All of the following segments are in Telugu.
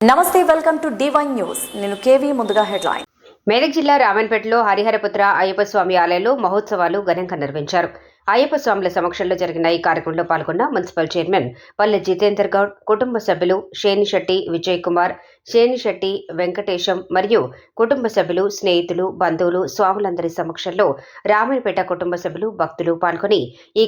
నమస్తే వెల్కమ్ టు డివైన్ న్యూస్ నేను కేవీ ముందుగా హెడ్లైన్. మేదక్ జిల్లా రామన్పేటలో హరిహరపుత్ర అయ్యప్ప స్వామి ఆలయంలో మహోత్సవాలు ఘనంగా నిర్వహించారు. అయ్యప్ప స్వాముల సమక్షంలో జరిగిన ఈ కార్యక్రమంలో పాల్గొన్న మున్సిపల్ చైర్మన్ పల్లె జితేందర్ గౌడ్ కుటుంబ సభ్యులు శేనిశెట్టి విజయ్ కుమార్ శేనిశెట్టి వెంకటేశం మరియు కుటుంబ సభ్యులు స్నేహితులు బంధువులు స్వాములందరి సమక్షంలో రామన్పేట కుటుంబ సభ్యులు భక్తులు పాల్గొని ఈ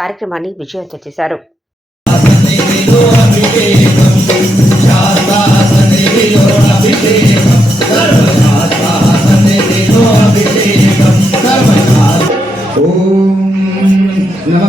కార్యక్రమాన్ని విజయవంతం చేశారు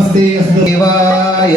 నమస్తే అస్తు దేవాయ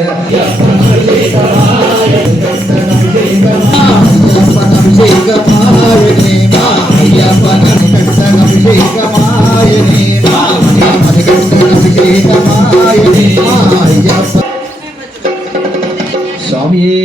స్వామియే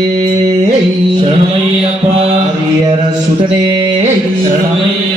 శరణమయ్యప్ప సుతనే శరణమయ్యప్ప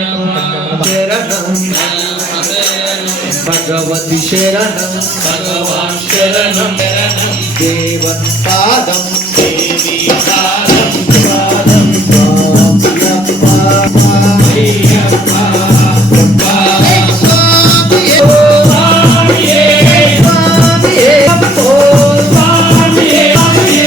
భగవతి శరణం భగవాన్ శరణం. దేవన్ పాదం దేవి